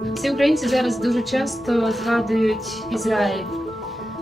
Всі українці зараз дуже часто згадують Ізраїль.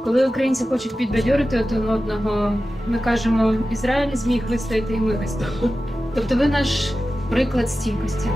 Коли українці хочуть підбадьорити один одного, ми кажемо, Ізраїль зміг вистояти і ми вистоїмо. Тобто ви наш приклад стійкості.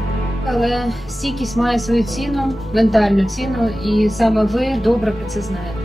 Але стійкість має свою ціну, ментальну ціну, і саме ви добре про це знаєте.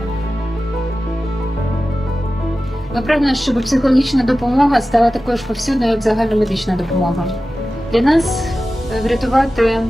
Ми прагнемо, щоб психологічна допомога стала також повсюдною, як загальномедична допомога. Для нас врятувати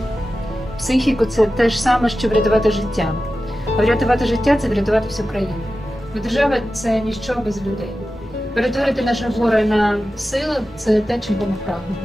психіку це те ж саме, що врятувати життя. А врятувати життя це врятувати всю країну. Бо держава це ніщо без людей. Перетворити наше горе на силу це те, чого ми прагнемо.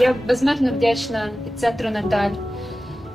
Я безмежно вдячна центру Наталь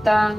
та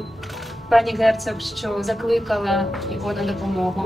пані Герцог, що закликала його на допомогу.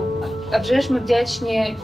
А вже ж ми вдячні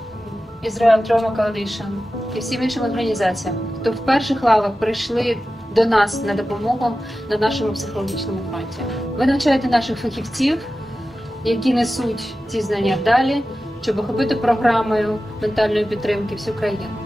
Israel Trauma Coalition і всім іншим організаціям, хто в перших лавах прийшли до нас на допомогу на нашому психологічному фронті. Ви навчаєте наших фахівців, які несуть ці знання далі, щоб охопити програмою ментальної підтримки всю країну.